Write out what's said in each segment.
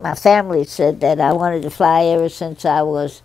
My family said that I wanted to fly ever since I was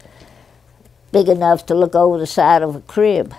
big enough to look over the side of a crib.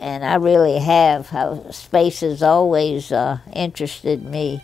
And I really have. space has always uh, interested me.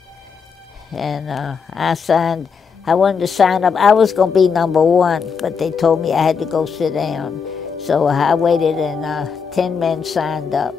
And uh, I signed, I wanted to sign up. I was going to be number one, but they told me I had to go sit down. So I waited and uh, 10 men signed up.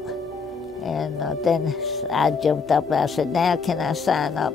And uh, then I jumped up and I said, now can I sign up?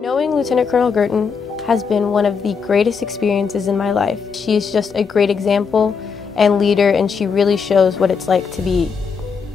Knowing Lieutenant Colonel Guertin has been one of the greatest experiences in my life. She's just a great example and leader and she really shows what it's like to be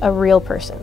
a real person.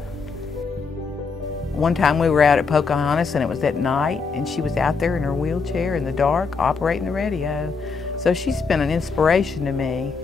One time we were out at Pocahontas and it was at night and she was out there in her wheelchair in the dark operating the radio. So she's been an inspiration to me.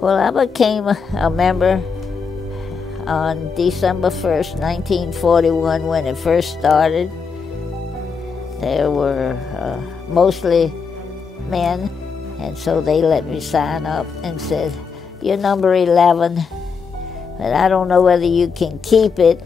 Well, I became a member on December 1st, 1941 when it first started. There were uh, mostly men, and so they let me sign up and said, You're number 11, but I don't know whether you can keep it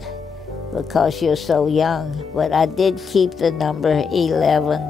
because you're so young. But I did keep the number 11.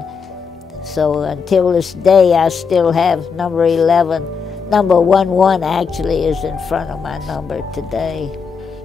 So until this day, I still have number 11. Number 1 1 actually is in front of my number today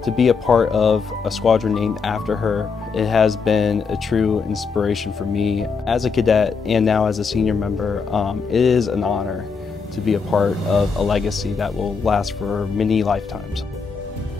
to be a part of a squadron named after her. It has been a true inspiration for me as a cadet and now as a senior member. Um, it is an honor to be a part of a legacy that will last for many lifetimes.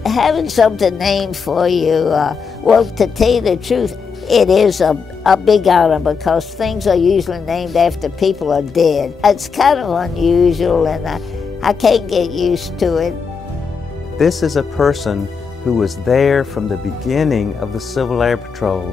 Having something named for you, uh, well, to tell you the truth, it is a, a big honor because things are usually named after people are dead. It's kind of unusual and I, I can't get used to it. This is a person who was there from the beginning of the Civil Air Patrol,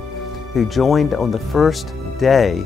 who joined on the first day,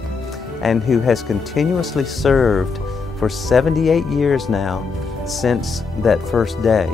and who has continuously served for 78 years now since that first day.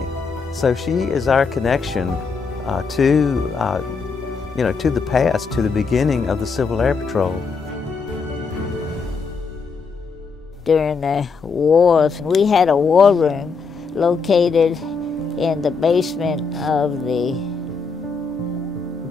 So she is our connection uh, to, uh, you know, to the past, to the beginning of the Civil Air Patrol. During the wars, we had a war room located in the basement of the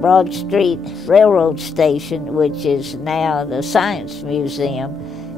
Broad Street Railroad Station, which is now the Science Museum.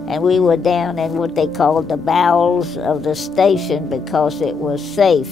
And we were down in what they called the bowels of the station because it was safe.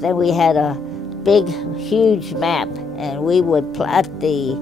Then we had a big, huge map, and we would plot the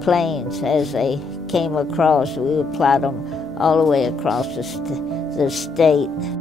planes as they came across. We would plot them all the way across the, st the state.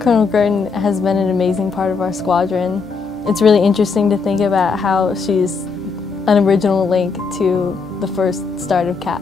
Colonel Guertin has been an amazing part of our squadron. It's really interesting to think about how she's an original link to the first start of CAP.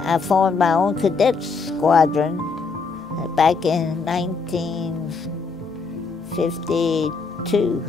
I formed my own cadet squadron back in 1952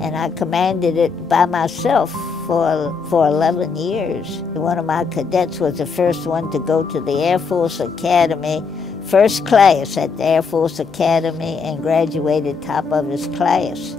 and I commanded it by myself for, for 11 years. One of my cadets was the first one to go to the Air Force Academy first class at the Air Force Academy and graduated top of his class.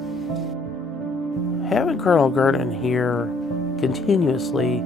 Having Colonel Guertin here continuously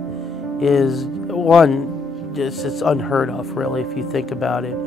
is one, just it's unheard of really if you think about it.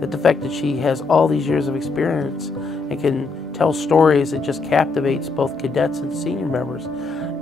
That the fact that she has all these years of experience and can tell stories that just captivates both cadets and senior members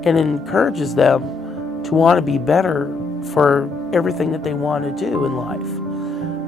and encourages them to want to be better for everything that they want to do in life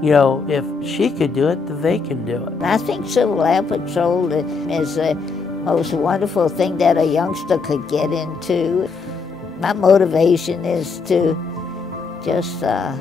you know, if she could do it, they can do it. I think Civil Air Patrol is the most wonderful thing that a youngster could get into. My motivation is to just uh,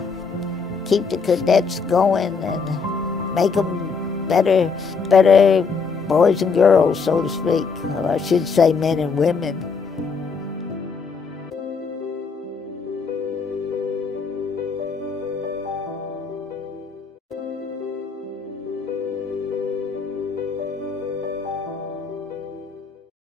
keep the cadets going and make them better, better boys and girls, so to speak. Or I should say men and women.